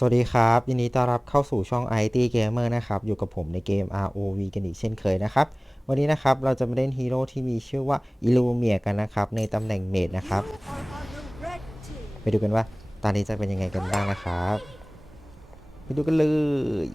สวัสดีครับยินดีต้อนรับเข้าสู่ช่อง IT Gamer นะครับ อยู่กับผมในเกม ROV กันอีกเช่นเคยนะครับ วันนี้นะครับเราจะมาเล่นฮีโร่ที่มีชื่อว่า i l l u m i a กันนะครับ ในตำแหน่งเมดนะครับ ไปดูกันว่าตอนนี้จะเป็นยังไงกันบ้างนะครับ ไปดูกันเลย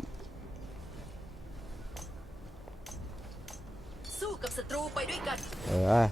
สู้กับศัตรูไปด้วยกัน เออ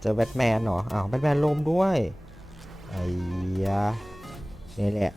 เจอแบทแมนเหรออ้าวแบทแมนลมด้วยไอ้ยะนี่แหละ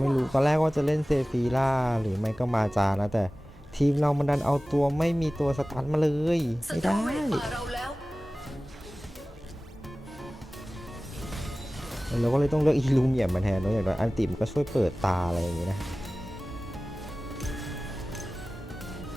ไม่รู้ ตอนแรกว่าจะเล่นเซฟีล่าหรือไม่ก็มาจานะ แต่ทีมเรามันดันเอาตัวไม่มีตัวสตันมาเลย ไม่ได้ เราก็เลยต้องเลือกอีลูเมียมาแทนเนอะอย่างน้อยอันติมก็ช่วยเปิดตาอะไรอย่างงี้นะ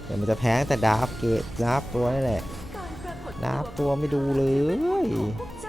แต่มันจะแพ้แต่ดาบเกตดาบตัวนี่แหละดาบตัวไม่ดูเลยของพวกเจ้าทั้งหลาย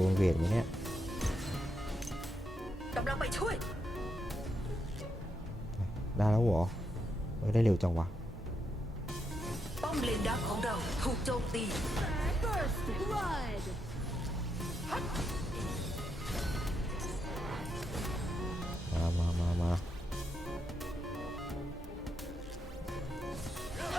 ดนเวทไหมเนี่ย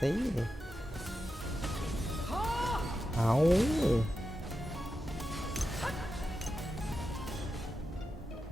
สิเอา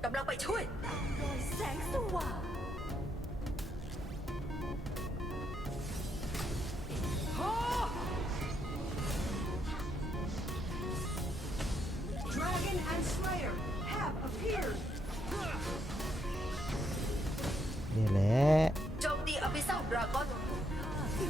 กำลังไปช่วยรอยแสงสว่าง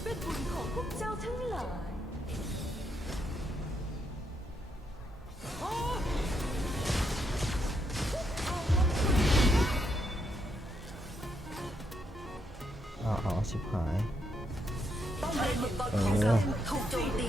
เป็นบุญของพวกเจ้าทั้งหลายอ๋อชิบหาย ป้อมเลนมังกรของเราถูกโจมตี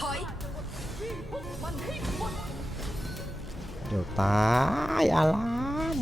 ถอยมันให้หมดเดี๋ยวตายอาราม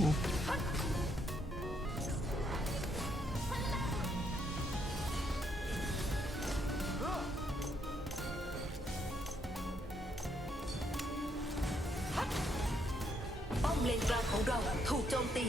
เลนกลางของเราถูกโจมตี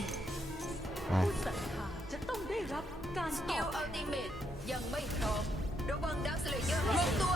ไปผู้ศรัทธาจะต้องได้รับการสตกิอลบอัลติเมตยังไม่พร้อม ระวังดักสเลเยอร์รวมตัว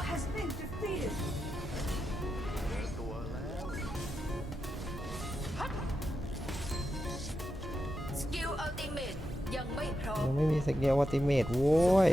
สกิลอัลติเมตยังไม่พร้อม ยังไม่มีสเกลวัติเมตโว้ย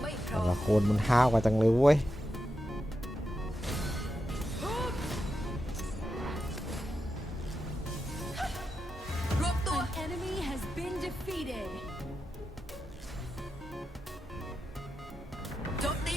ไม่พร้แต่อมละคนมันห้าวกว่าจังเลยเว้ย รวมตัว An enemy has been defeated โจมตี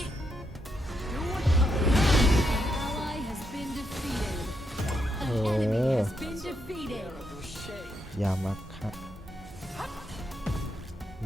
An ally has been defeated An เอ enemy อ has been defeated อย่ามาค่ะ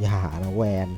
อย่านะแวน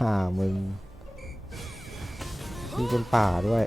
ห่ามึงพี่เป็นป่าด้วย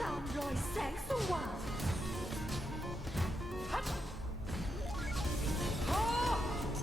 ตามรอยแสงสว่าง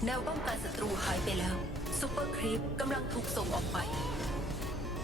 แนวป้องกันศัตรูหายไปแล้วซูเปอร์ครีปกำลังถูกส่งออกไป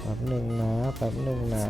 แป๊บหนึ่งนะ แป๊บหนึ่งนะ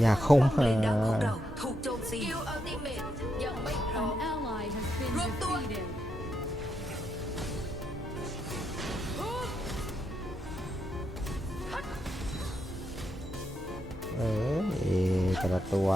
อย่าเข้า ป้อม มา เลนดักของเราถูกโจมตีสกิลอัลติเมตยังไม่พร้อ An ม ally has been Rút tôi. defeated เออเอแต่ละตัว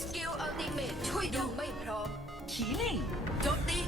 สกิลอัลติเมตช่วยยังไม่พร้อมขีลิ่งโจมตี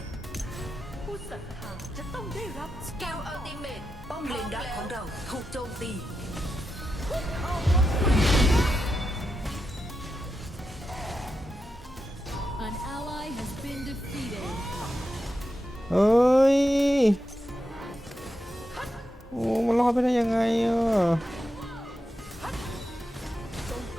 ผู้ศรัทธาจะต้องได้รับ สกิลอัลติเมตป้อมเลนดักของเราถูกโจมตี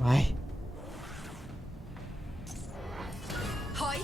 ไปถอย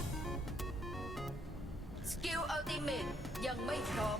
สกิลอัลติเมตยังไม่พร้อม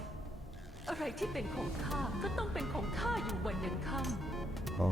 อะไรที่เป็นของข้าก็ต้องเป็นของข้าอยู่วันยังค่ำโอ้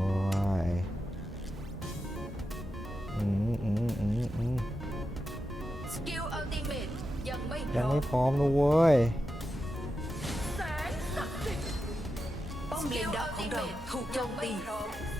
ยอืมอืมอืมอืมสกิลอัลติเมตยังไม่พยังร้อไม่มพร้อมนะเว้ย แสงศักดิ์สิทธิ์ป้อมเลนดักของเราถูกโจมตีสว่าง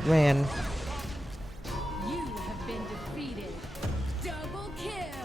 ทแมน You have been defeated. Double kill.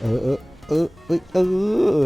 เออเออเออเออเออ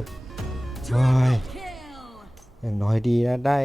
ว้าย Kill. อย่างน้อยดีนะ ได้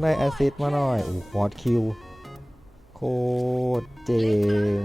ได้แอสซิสต์มาหน่อยโอ้คอร์ดคิว โคตรเจ๋ง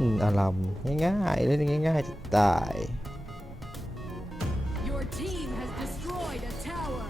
อืมอารมง่ายๆ เล่นง่ายๆจะตาย Your team has destroyed a tower.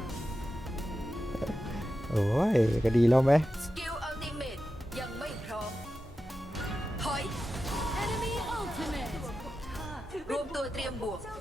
โอ้ย ก็ดีแล้วไหมสกิลอัลติเมตยังไม่พร้อมถอย Enemy ultimate. ข้าถือรเป็นวมตัวเตรียมบวกเจ้า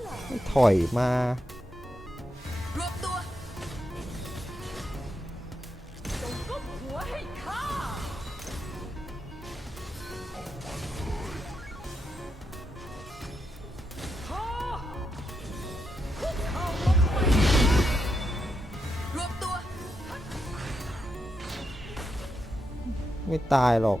ไม่ตายหรอก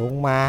ลงมา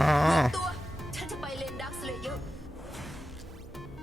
ตัวฉันจะไปเลนดักสเลเยอร์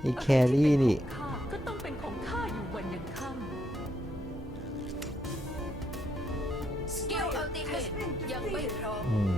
ไอ้แครี่นี่ ข้าก็ต้องเป็นของข้าอยู่วันยังค่ำสกิลอัลติเมตยังไม่พร้อมอืม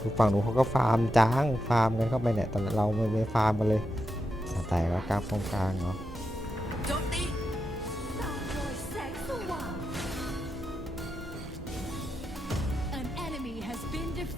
คือฝั่งนู้นเขาก็ฟาร์มจ้าง ฟาร์มกันเข้าไปเนี่ยแต่เราไม่ไม่ฟาร์มกันเลยอะแต่ก็กลางตรงกลางเนาะโจมตีต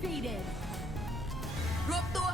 defeated. รวมตัว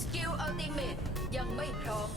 สกิลอัลติเมตยังไม่พร้อม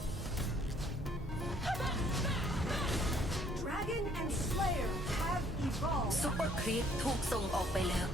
Dragon and Slayer have evolved. ซุปเปอร์ครีปถูกส่งออกไปแล้ว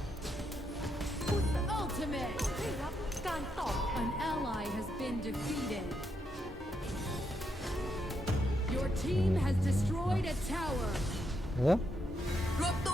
Ultimate. ได้รับการตอบแทน An ally has been defeated. Your team has destroyed a tower. เออ รวมตัว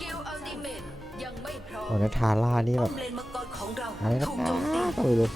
กิลอัลติเมตยังไม่พร้อมตอนนี้ทาร่านี่แบป้อบมเลนมังกรของเราอะไรนะถูกโจมตีก็เลย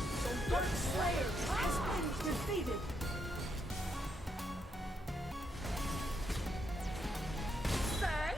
Slayer has been defeated.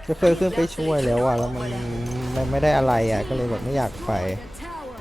ก็เคยขึ้นไปช่วยแล้วอะแล้วมันมันไม่ได้อะไรอะก็เลยแบบไม่อยากไป A tower.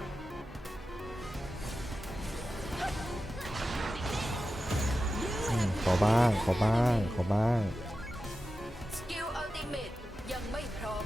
อืมขอบ้าง ขอบ้าง ขอบ้าง ยังไม่พร้อม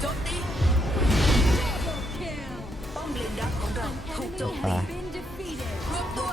โจมตี Double kill. ป้อมเลนดักของเราถูกโจม Enemy ไปตี has been defeated. รวมตัว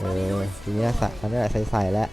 เออทีเนี้ยใส่อันนี้แหละใส่ๆแล้ว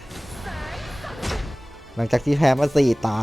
หลังจากที่แพ้มาสี่ตา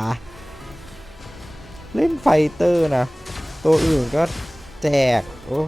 เล่นไฟเตอร์นะ ตัวอื่นก็แจก โอ้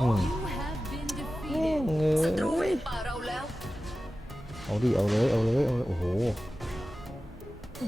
อืม ป่าเราแล้วเอาดิเอาเลยเอาเลยเอาเลยโอ้โห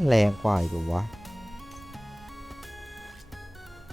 แรงกว่าอีกเหรอวะ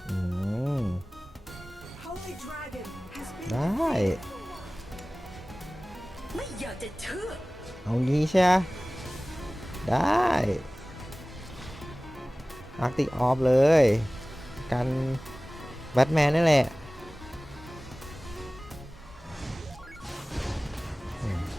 อืม Holy Dragon has been ได้ไม่อยากจะเชื่อเอางี้ใช่ไหมได้อาร์ติกออฟเลย กันแบทแมนนี่แหละ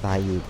ตายอีก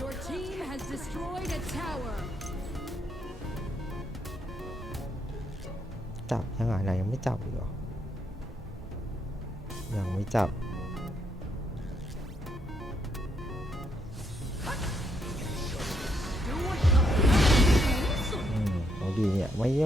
Your team has destroyed a tower. จับยังไงนะยังไม่จับอีกเหรอ ยังไม่จับ อืมเอาดีเนี่ย ไม่โย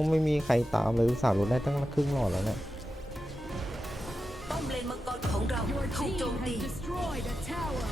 มไม่มีใครตามเลยอุตส่าห์ลดได้ตั้งครึ่งหลอดแล้วเนี่ย เลนมังกรของเรา Your ถูก team โจม has ตี destroyed a tower.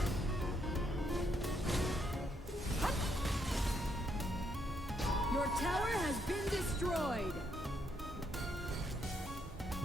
Your tower has been destroyed.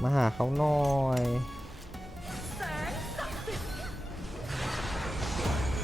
มาหาเขาหน่อย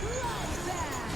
Bloodbath.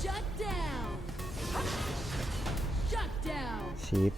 Shut down. Shut down. ชิป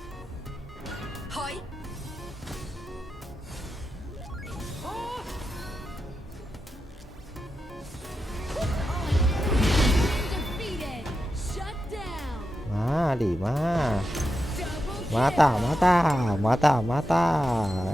มา kill. ตามาตามาตามาตา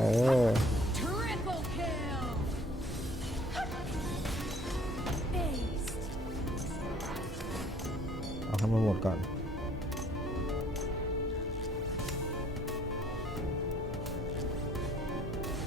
เออ Triple kill. Aced. เอาให้มันหมดก่อน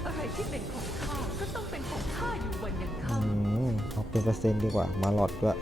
อะไรที่เป็นของข้าก็ต้องเป็นของข้าอยู่วันยังอืค่ำมเอาเป็นเปอร์เซ็นต์ดีกว่ามาหลอดด้วย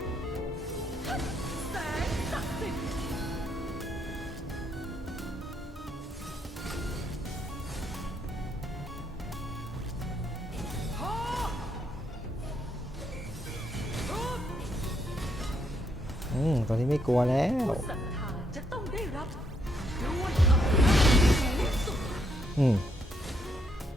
ออกมาจะแล้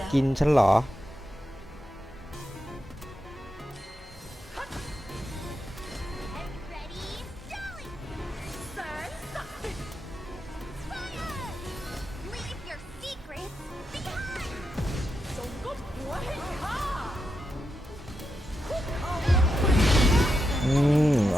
วกินฉันเหรอ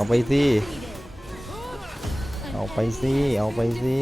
เอาไปสิเอาไปสิเอาไปสิ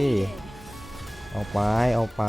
เอาไป เอาไป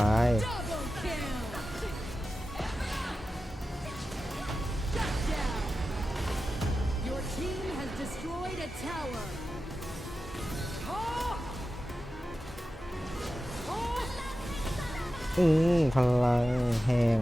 อืมพลังแห่ง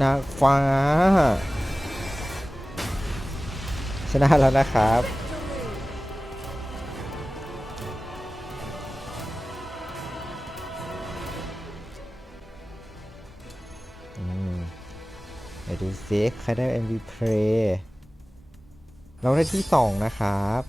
นางฟ้า ชนะแล้วนะครับ อืมไปดูซิใครได้ MVP เราได้ที่ 2 นะครับ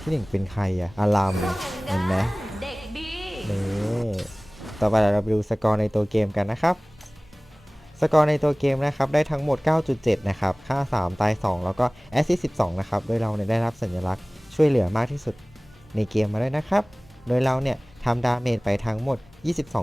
ที่หนึ่งเป็นใครอะอารามเห็นไหมเด็กดีนี่ ต่อไปเราไปดูสกอร์ในตัวเกมกันนะครับส กอร์ในตัวเกมนะครับได้ทั้งหมด 9.7 นะครับ ค่า 3 ตาย 2 แล้วก็แอสซิส12 นะครับ โดยเราเนี่ยได้รับสัญลักษณ์ช่วยเหลือมากที่สุดในเกมมาด้วยนะครับ โดยเราเนี่ยทำดาเมจไปทั้งหมด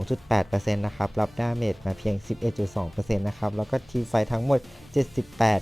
22.8%นะครับ รับดาเมจมาเพียง 11.2%นะครับ แล้วก็ทีไฟทั้งหมด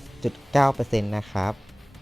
78.9%นะครับ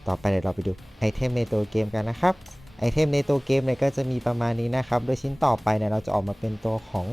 ต่อไปเดี๋ยวเราไปดูไอเทมในตัวเกมกันนะครับ ไอเทมในตัวเกมเนี่ยก็จะมีประมาณนี้นะครับ โดยชิ้นต่อไปเนี่ยเราจะออกมาเป็นตัวของ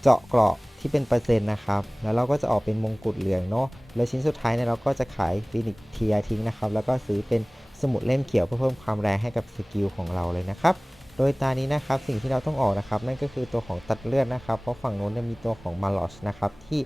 เจาะเกราะ ที่เป็นเปอร์เซ็นต์นะครับ แล้วเราก็จะออกเป็นมงกุฎเหลืองเนาะ แล้วชิ้นสุดท้ายเนี่ยเราก็จะขายฟินิกเทียทิ้งนะครับ แล้วก็ซื้อเป็นสมุดเล่มเขียวเพื่อเพิ่มความแรงให้กับสกิลของเราเลยนะครับ โดยตานี้นะครับสิ่งที่เราต้องออกนะครับ นั่นก็คือตัวของตัดเลือดนะครับ เพราะฝั่งโน้นเนี่ยมีตัวของมาลอชนะครับที่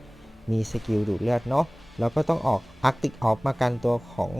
มีสกิลดูดเลือดเนาะ แล้วก็ต้องออกอาร์ติกออฟมากันตัวของ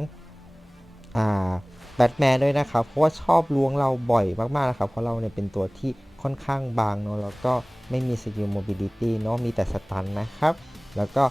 อ่า แบทแมนด้วยนะครับ เพราะว่าชอบล้วงเราบ่อยมากๆนะครับ เพราะเราเนี่ยเป็นตัวที่ค่อนข้างบางเนาะ แล้วก็ไม่มีสกิลโมบิลิตี้เนาะ มีแต่สตันนะครับ แล้วก็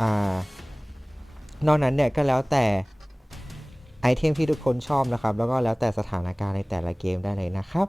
อ่านอกนั้นเนี่ยก็แล้วแต่ไอเทมที่ทุกคนชอบนะครับ แล้วก็แล้วแต่สถานการณ์ในแต่ละเกมได้เลยนะครับ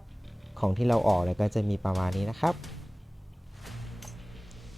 ของที่เราออกเนี่ยก็จะมีประมาณนี้นะครับ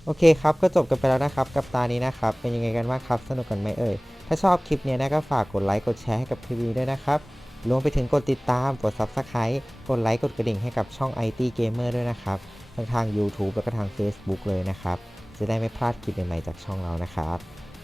โอเคครับ ก็จบกันไปแล้วนะครับ กับตานี้นะครับ เป็นยังไงกันบ้างครับ สนุกกันไหมเอ่ย ถ้าชอบคลิปนี้นะก็ฝากกดไลค์กดแชร์ให้กับคลิปนี้ด้วยนะครับรวมไปถึงกดติดตาม กด Subscribe กดไลค์กดกระดิ่งให้กับช่อง IT Gamer ด้วยนะครับทั้งทาง YouTube แล้วก็ทาง Facebook เลยนะครับ จะได้ไม่พลาดคลิปใหม่ๆจากช่องเรานะครับ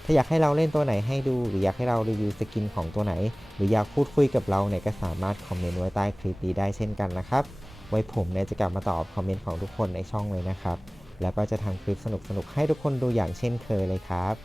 ถ้าอยากให้เราเล่นตัวไหนให้ดู หรืออยากให้เรารีวิวสกินของตัวไหน หรืออยากพูดคุยกับเราเนี่ยก็สามารถคอมเมนต์ไว้ใต้คลิปนี้ได้เช่นกันนะครับ ไว้ผมเนี่ยจะกลับมาตอบคอมเมนต์ของทุกคนในช่องเลยนะครับ แล้วก็จะทำคลิปสนุกๆให้ทุกคนดูอย่างเช่นเคยเลยครับ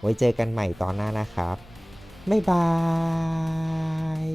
ไว้เจอกันใหม่ตอนหน้านะครับ บ๊ายบาย